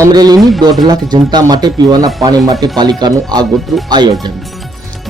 અમરેલીની દોઢ લાખ જનતા માટે પીવાના પાણી માટે પાલિકાનું આગોતરું આયોજન.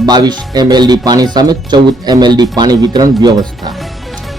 બાવીસ એમએલડી પાણી સામે ચૌદ એમએલડી પાણી વિતરણ વ્યવસ્થા.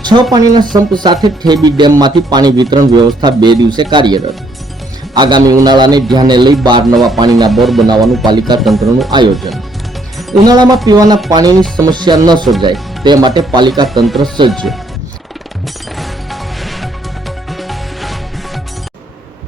છ પાણીના સંપ સાથે ઠેબી ડેમમાંથી પાણી વિતરણ વ્યવસ્થા બે દિવસે કાર્યરત. આગામી ઉનાળાને ધ્યાને લઈ બાર નવા પાણીના બોર બનાવવાનું પાલિકા તંત્રનું આયોજન. ઉનાળામાં પીવાના પાણીની સમસ્યા ન સર્જાય, તે માટે પાલિકા તંત્ર સજ્જ.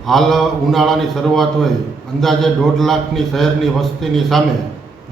હાલ ઉનાળાની શરૂઆત હોય, અંદાજે દોઢ લાખની શહેરની વસ્તીની સામે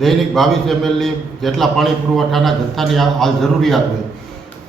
દૈનિક બાવીસ એમએલની જેટલા પાણી પુરવઠાના જથ્થાની હાલ જરૂરિયાત હોય.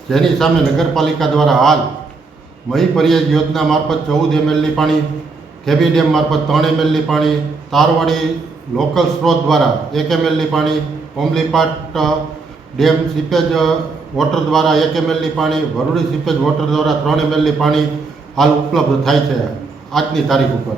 જેની સામે નગરપાલિકા દ્વારા હાલ મહી પર્યાજ યોજના મારફત ચૌદ એમએલની પાણી કેબી ડેમ મારફત ત્રણ એમએલની પાણી, તારવાડી લોકલ સ્ત્રોત દ્વારા એક એમએલની પાણી કોમલીપાટ ડેમ સીપેજ વોટર દ્વારા એક એમએલની પાણી, વરુડી સીપેજ વોટર દ્વારા ત્રણ એમએલની પાણી હાલ ઉપલબ્ધ થાય છે. આજની તારીખ ઉપર.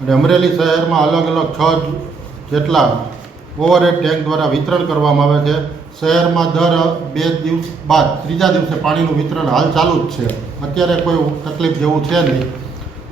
અને અમરેલી શહેરમાં અલગ અલગ છ જેટલા ઓવરહેડ ટેન્ક દ્વારા વિતરણ કરવામાં આવે છે. શહેરમાં દર બે દિવસ બાદ ત્રીજા દિવસે પાણીનું વિતરણ હાલ ચાલુ જ છે. અત્યારે કોઈ તકલીફ જેવું છે નહીં.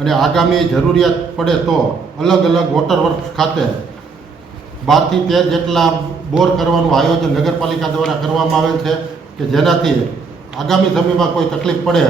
અને આગામી જરૂરિયાત પડે તો અલગ અલગ વોટર વર્ક્સ ખાતે બારથી તેર જેટલા બોર કરવાનું આયોજન નગરપાલિકા દ્વારા કરવામાં આવે છે કે જેનાથી આગામી સમયમાં કોઈ તકલીફ પડે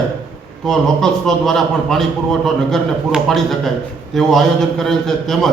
તો લોકલ સ્ત્રોત દ્વારા પણ પાણી પુરવઠો નગરને પૂરો પાડી શકાય તેવું આયોજન કરેલ છે. તેમજ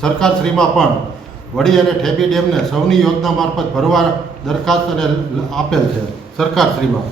સરકારશ્રીમાં પણ વડી અને ઠેબી ડેમને સૌની યોજના મારફત ભરવા દરખાસ્ત અને આપેલ છે. સરકારશ્રીમાં